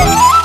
भाई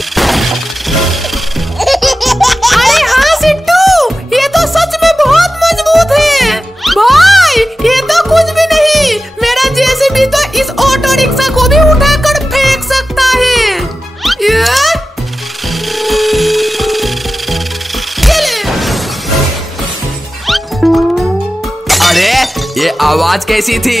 आवाज़ कैसी थी?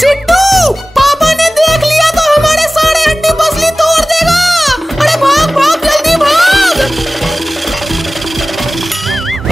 सिट्टू पापा ने देख लिया तो हमारे सारे हड्डी पसली तोड़ देगा। अरे भाग भाग, जल्दी भाग।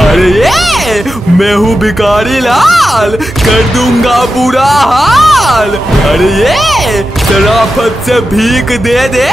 अरे ये मैं हूँ भिखारी लाल, कर दूँगा बुरा हाल। अरे ये शराफत से भीख दे दे।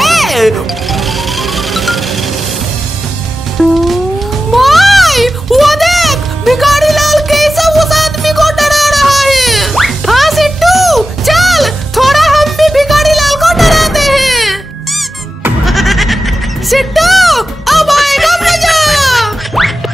अब आएगा मज़ा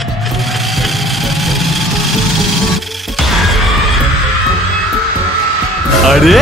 अरे,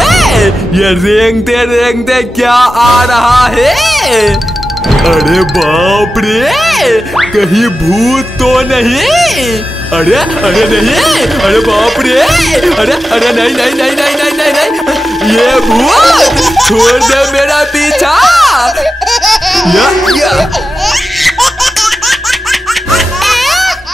ये रेंगते रेंगते क्या आ रहा है? अरे बाप रे कहीं भूत तो नहीं? अरे अरे नहीं, अरे बाप रे अरे अरे नहीं नहीं नहीं नहीं नहीं नहीं नहीं, ये भूत, छोड़ दे मेरा पीछा। तो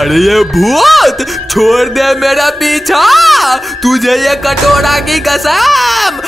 अरे ये भूत, छोड़ दे मेरा पीछा। तुझे ये कटोरा की कसम।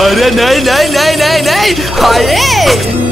अरे नहीं नहीं नहीं नहीं नहीं। हाय।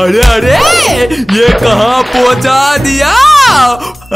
अरे अरे, ये कहाँ पहुँचा दिया?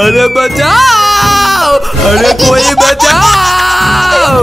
अरे, बचाओ। अरे, कोई बचाओ।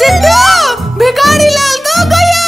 सिद्धू भिखारी लाल तो गया।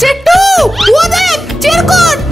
सिट्टू वो देख चिरकुट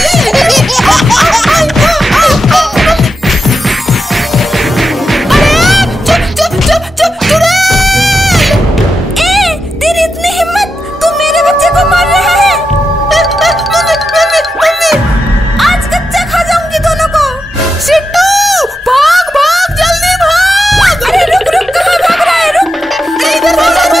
¡Ay, perdón, perdón!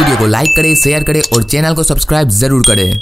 वीडियो को लाइक करें शेयर करें और चैनल को सब्सक्राइब ज़रूर करें।